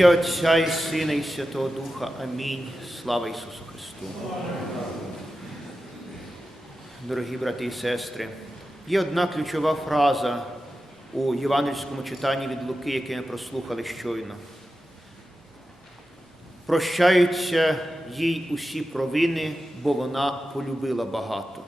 Отця і Сина, і Святого Духа. Амінь. Слава Ісусу Христу. Дорогі брати і сестри, є одна ключова фраза у євангельському читанні від Луки, яке ми прослухали щойно. Прощаються їй усі провини, бо вона полюбила багато.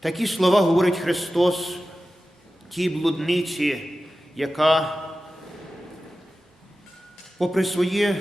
Такі слова говорить Христос тій блудниці, яка, попри своє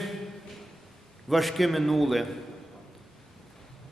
важке минуле,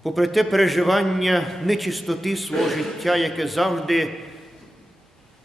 попри те переживання нечистоти свого життя, яке завжди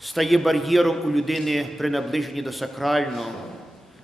стає бар'єром у людини при наближенні до сакрального,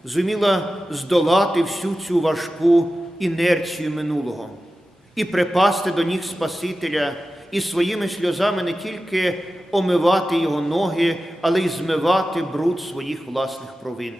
зуміла здолати всю цю важку інерцію минулого і припасти до ніг Спасителя і своїми сльозами не тільки омивати його ноги, але й змивати бруд своїх власних провин.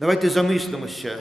Давайте замислимося.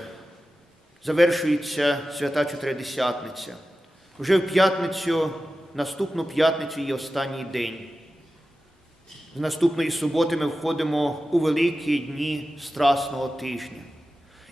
Завершується свята Чотиридесятниця. Вже в п'ятницю, наступну п'ятницю є останній день. З наступної суботи ми входимо у великі дні Страсного тижня.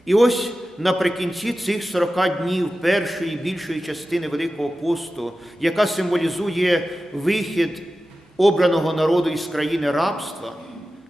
І ось наприкінці цих 40 днів першої більшої частини Великого посту, яка символізує вихід обраного народу із країни рабства,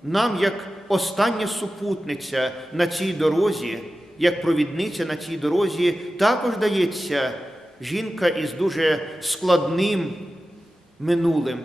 нам, як остання супутниця на цій дорозі, як провідниця на цій дорозі, також дається жінка із дуже складним минулим,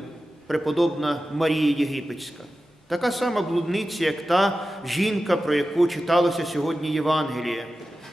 преподобна Марія Єгипетська. Така сама блудниця, як та жінка, про яку читалося сьогодні Євангеліє,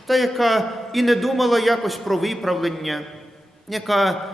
та, яка і не думала якось про виправлення, яка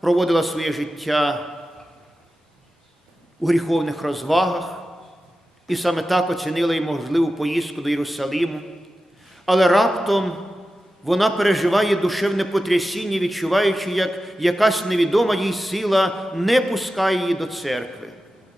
проводила своє життя у гріховних розвагах, і саме так оцінила й можливу поїздку до Єрусалиму. Але раптом вона переживає душевне потрясіння, відчуваючи, як якась невідома їй сила не пускає її до церкви,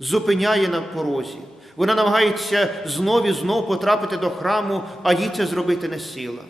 зупиняє на порозі. Вона намагається знов і знов потрапити до храму, а їй це зробити не сила.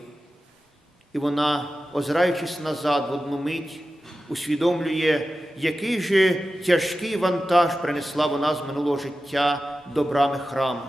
І вона, озираючись назад в одну мить, усвідомлює, який же тяжкий вантаж принесла вона з минулого життя до брами храму.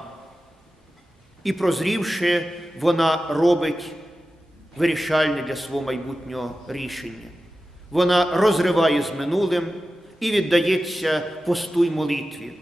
І прозрівши, вона робить вирішальне для свого майбутнього рішення. Вона розриває з минулим і віддається посту й молитві.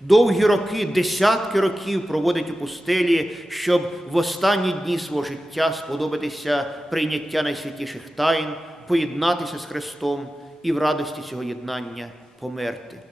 Довгі роки, десятки років проводить у пустелі, щоб в останні дні свого життя сподобатися прийняття найсвятіших тайн, поєднатися з Христом і в радості цього єднання померти.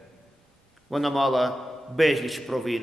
Вона мала безліч провин,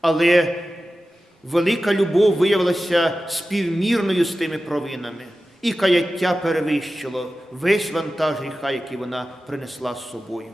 але велика любов виявилася співмірною з тими провинами, і каяття перевищило весь вантаж гріха, який вона принесла з собою.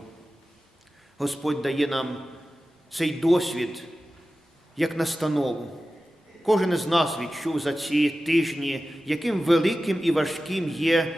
Господь дає нам цей досвід як настанову. Кожен із нас відчув за ці тижні, яким великим і важким є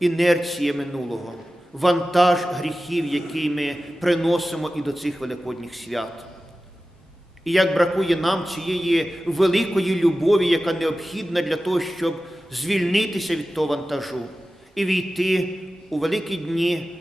інерція минулого, вантаж гріхів, який ми приносимо і до цих великодніх свят. І як бракує нам цієї великої любові, яка необхідна для того, щоб звільнитися від того вантажу і війти у великі дні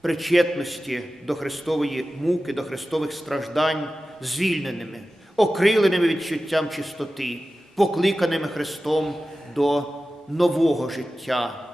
причетності до Христової муки, до Христових страждань, звільненими, окриленими відчуттям чистоти, покликаними Христом до нового життя,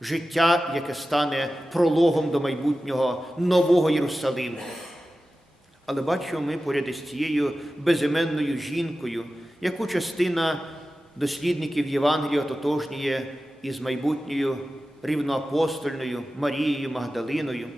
життя, яке стане прологом до майбутнього нового Єрусалиму. Але бачимо ми поряд із цією безіменною жінкою, яку частина дослідників Євангелія ототожнює із майбутньою рівноапостольною Марією Магдалиною.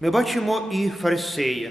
Ми бачимо і Фарисея.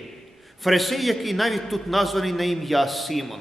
Фарисей, який навіть тут названий на ім'я Симон.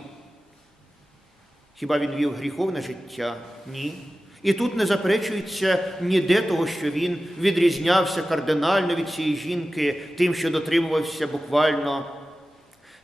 Хіба він вів гріховне життя? Ні. І тут не заперечується ніде того, що він відрізнявся кардинально від цієї жінки, тим, що дотримувався буквально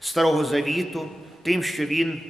Старого Завіту, тим, що він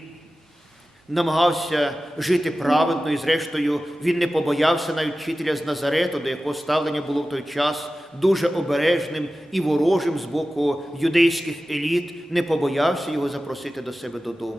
намагався жити праведно, і, зрештою, він не побоявся навіть вчителя з Назарету, до якого ставлення було в той час дуже обережним і ворожим з боку юдейських еліт, не побоявся його запросити до себе додому.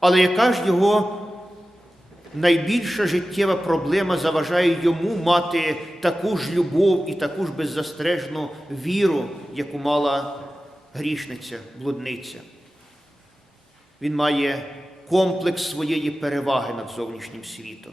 Але яка ж його найбільша життєва проблема заважає йому мати таку ж любов і таку ж беззастережну віру, яку мала грішниця, блудниця? Він має комплекс своєї переваги над зовнішнім світом.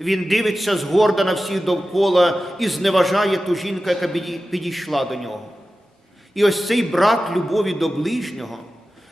Він дивиться згорда на всіх довкола і зневажає ту жінку, яка підійшла до нього. І ось цей брак любові до ближнього,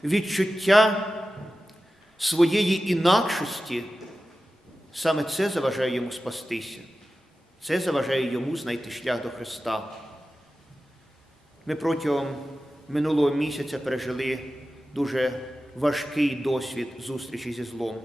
відчуття своєї інакшості, саме це заважає йому спастися. Це заважає йому знайти шлях до Христа. Ми протягом минулого місяця пережили дуже важкий досвід зустрічі зі злом.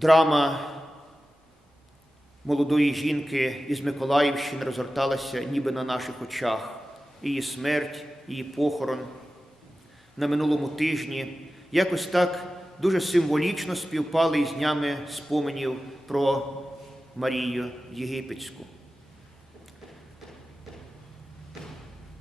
Драма молодої жінки із Миколаївщини розгорталася ніби на наших очах. Її смерть, її похорон на минулому тижні якось так дуже символічно співпали із днями споменів про Марію Єгипетську.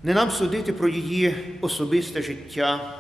Не нам судити про її особисте життя,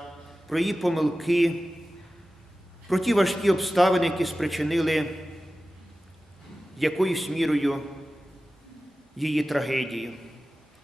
про її помилки, про ті важкі обставини, які спричинили якоюсь мірою її трагедію.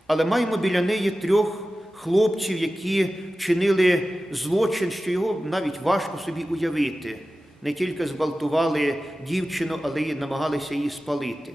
Але маємо біля неї трьох хлопців, які вчинили злочин, що його навіть важко собі уявити. Не тільки зґвалтували дівчину, але й намагалися її спалити.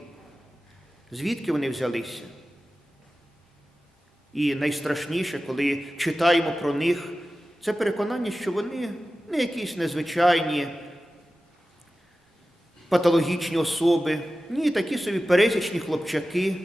Звідки вони взялися? І найстрашніше, коли читаємо про них, це переконання, що вони не якісь незвичайні патологічні особи, ні такі собі пересічні хлопчаки,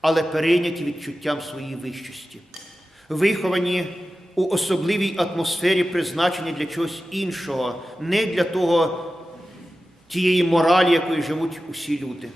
але перейняті відчуттям своєї вищості, виховані у особливій атмосфері, призначені для чогось іншого, не для того тієї моралі, якою живуть усі люди.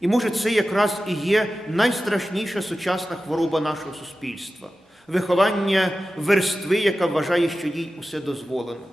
І може це якраз і є найстрашніша сучасна хвороба нашого суспільства виховання верстви, яка вважає, що їй усе дозволено,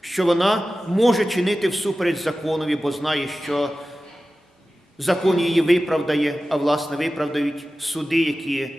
що вона може чинити всупереч законові, бо знає, що закон її виправдає, а власне виправдають суди, які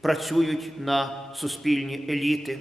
працюють на суспільні еліти,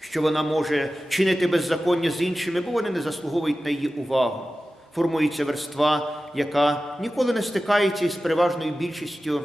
що вона може чинити беззаконня з іншими, бо вони не заслуговують на її увагу. Формується верства, яка ніколи не стикається із переважною більшістю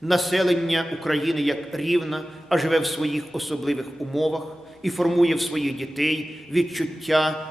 населення України як рівна, а живе в своїх особливих умовах і формує в своїх дітей відчуття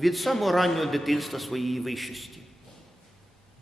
від самого раннього дитинства своєї вищості.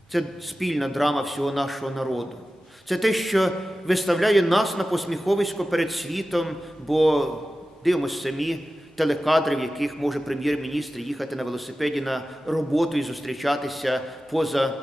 Це спільна драма всього нашого народу. Це те, що виставляє нас на посміховисько перед світом, бо дивимося самі телекадри, в яких може прем'єр-міністр їхати на велосипеді на роботу і зустрічатися поза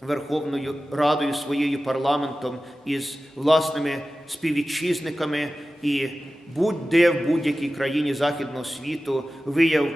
Верховною Радою своєю парламентом із власними співвітчизниками. І будь-де в будь-якій країні Західного світу вияв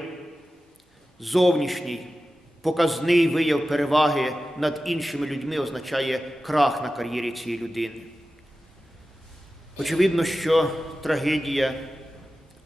зовнішній показний вияв переваги над іншими людьми означає крах на кар'єрі цієї людини. Очевидно, що трагедія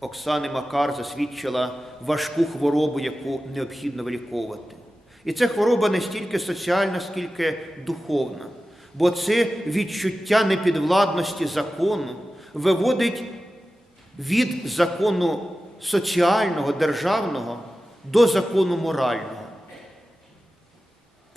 Оксани Макар засвідчила важку хворобу, яку необхідно виліковувати. І ця хвороба не стільки соціальна, скільки духовна, бо це відчуття непідвладності закону виводить від закону соціального, державного до закону морального.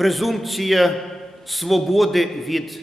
Презумпція свободи від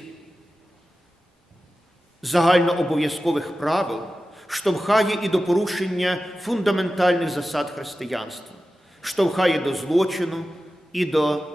загальнообов'язкових правил штовхає і до порушення фундаментальних засад християнства, штовхає до злочину і до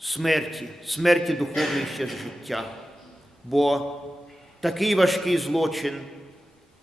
смерті, смерті духовної ще життя. Бо такий важкий злочин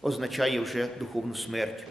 означає вже духовну смерть.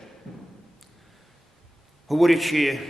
Говорячи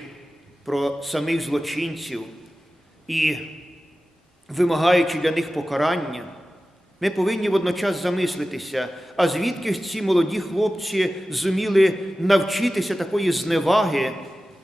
про самих злочинців і вимагаючи для них покарання, ми повинні водночас замислитися, а звідки ж ці молоді хлопці зуміли навчитися такої зневаги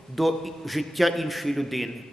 до життя іншої людини.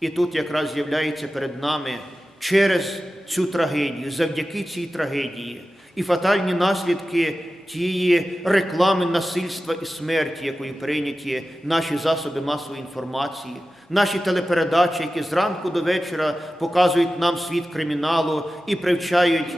І тут якраз з'являється перед нами через цю трагедію, завдяки цій трагедії, і фатальні наслідки тієї реклами насильства і смерті, якою прийняті наші засоби масової інформації, наші телепередачі, які зранку до вечора показують нам світ криміналу і привчають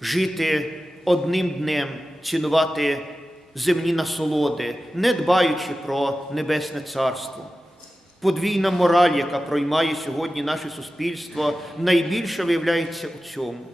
жити одним днем, цінувати земні насолоди, не дбаючи про небесне царство. Подвійна мораль, яка проймає сьогодні наше суспільство, найбільше виявляється у цьому.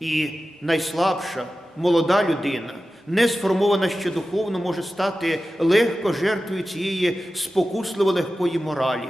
І найслабша молода людина не сформована ще духовно, може стати легко жертвою цієї спокусливо легкої моралі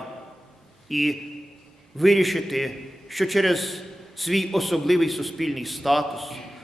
і вирішити, що через свій особливий суспільний статус,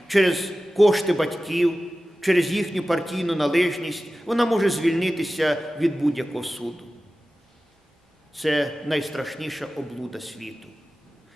через кошти батьків, через їхню партійну належність вона може звільнитися від будь-якого суду. Це найстрашніша облуда світу.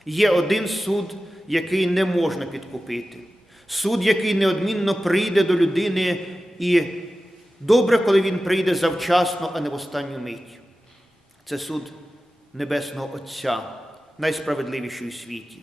Є один суд, який не можна підкупити, суд, який неодмінно прийде до людини, і добре, коли він прийде завчасно, а не в останню мить. Це суд Небесного Отця, найсправедливіший у світі.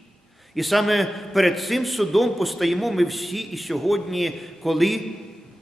І саме перед цим судом постаємо ми всі і сьогодні, коли,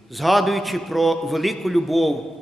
згадуючи про велику любов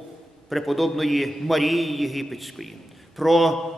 преподобної Марії Єгипетської, про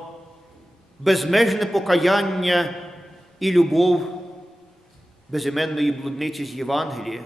безмежне покаяння і любов безіменної блудниці з Євангелія,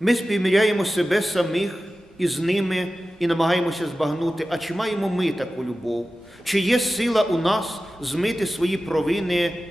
ми співміряємо себе самих із ними і намагаємося збагнути, а чи маємо ми таку любов? Чи є сила у нас змити свої провини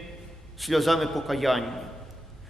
сльозами покаяння?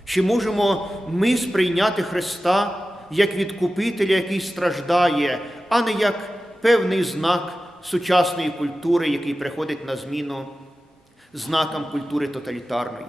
Чи можемо ми сприйняти Христа як відкупителя, який страждає, а не як певний знак сучасної культури, який приходить на зміну знакам культури тоталітарної?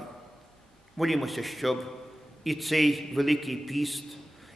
Молімося, щоб і цей великий піст,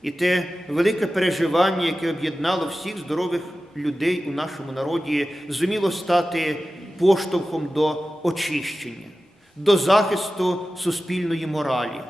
і те велике переживання, яке об'єднало всіх здорових людей у нашому народі, зуміло стати поштовхом до очищення, до захисту суспільної моралі,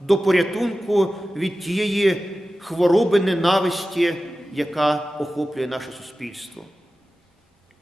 до порятунку від тієї хвороби ненависті, яка охоплює наше суспільство.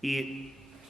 І,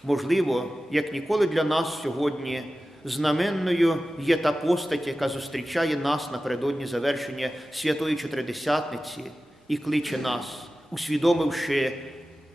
можливо, як ніколи для нас сьогодні знаменною є та постать, яка зустрічає нас напередодні завершення Святої Чотиридесятниці і кличе нас, усвідомивши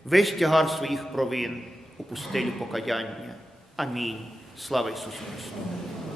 весь тягар своїх провин у пустелю покаяння. Амінь. Слава Ісусу Христу!